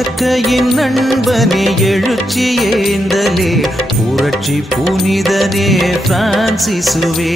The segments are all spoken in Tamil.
இயற்கையின் நண்பனே எழுச்சி ஏந்தலே. புரட்சி புனிதனே பிரான்சிசுவே.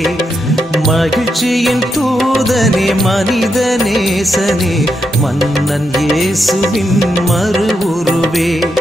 மகிழ்ச்சியின் தூதனே மனிதநேசனே. மன்னன் இயேசுவின் மறு உருவே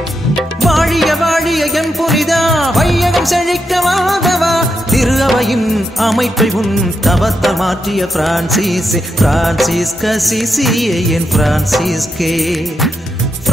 வாழிய வாழிய என் புனிதா வையகம் செழிக்க வாழ்பவா திரு அவையின் அமைப்பை உன் தவத்த மாற்றிய பிரான்சிஸ் பிரான்சிஸ் கசிசிய என் பிரான்சிஸ்கே.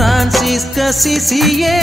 பிரான்சிஸ் கசிசியே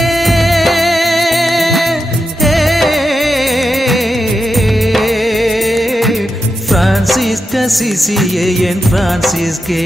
பிரான்சிஸ் கசிசியே என் பிரான்சிஸ்கே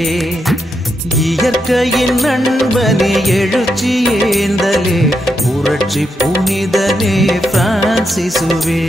இயற்கையின் நண்பனே எழுச்சி ஏந்தலே. புரட்சி புனிதனே பிரான்சிசுவே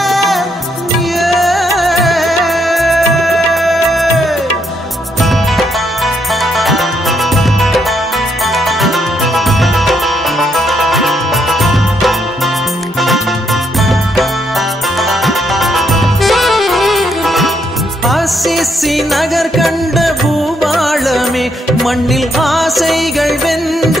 ஆசிசி நகர் கண்ட பூபாளமே மண்ணில் ஆசைகள் வென்ற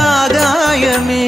ஆகாயமே.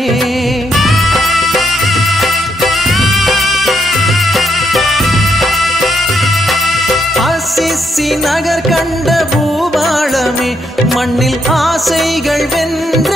ஆசிசி நகர் கண்ட பூபாளமே மண்ணில் ஆசைகள் வென்ற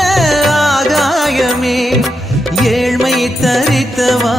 ஆகாயமே. ஏழ்மை தரித்தவா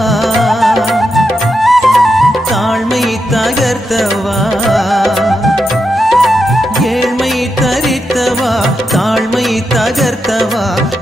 தாழ்மை தகர்த்தவா.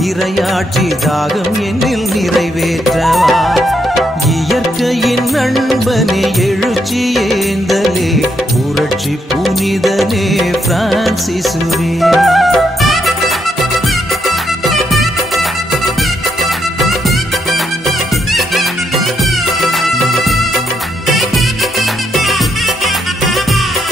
இரையாட்சி தாகம் என்னில் நிறைவேற்றவா? இயற்கையின் நண்பனே எழுச்சி ஏந்தலே புரட்சி புனிதனே பிரான்சிசுரே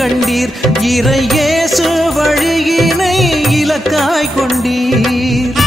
கண்டீர். இறையேசு வழியினை இலக்காய் கொண்டீர்.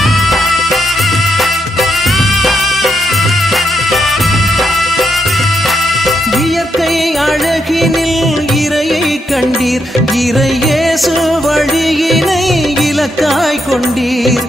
இயற்கை அழகினில் இறையை கண்டீர். இறையேசு வழியினை இலக்காய் கொண்டீர்.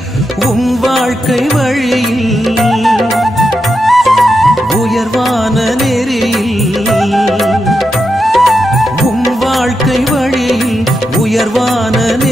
உம் வாழ்க்கை வழியில்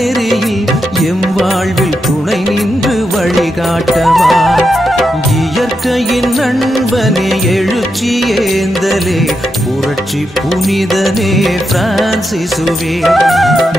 நெறியில் எம் வாழ்வில் துணை நின்று வழிகாட்டவா? இயற்கையின் நண்பனே எழுச்சி ஏந்தலே புரட்சி புனிதனே பிரான்சிசுவே.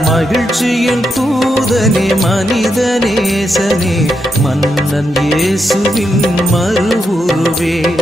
மகிழ்ச்சியின் தூதனே மனிதநேசனே மன்னன் இயேசுவின் மறுவுருவே.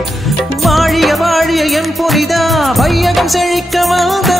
வாழிய வாழிய என் புனிதா வையகம் செழிக்க வாழ்ந்தவா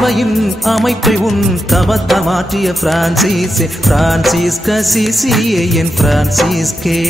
திரு அமைப்பை உன் தவத்த மாற்றிய பிரான்சிஸ் பிரான்சிஸ் கசிசியே என் பிரான்சிஸ்கே.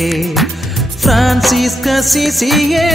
பிரான்சிஸ் கசிசியே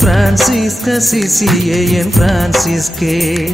பிரான்சிஸ் கசிசியே என் பிரான்சிஸ்கே.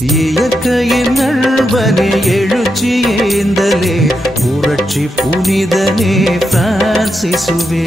இயற்கையின் நண்பனே எழுச்சி ஏந்தலே புரட்சி புனிதனே பிரான்சிசுவே